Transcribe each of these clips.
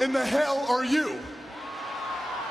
in the hell are you?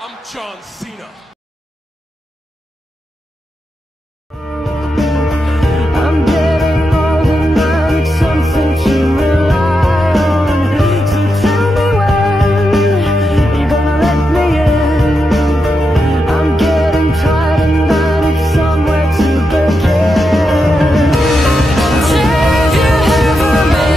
I'm John Cena.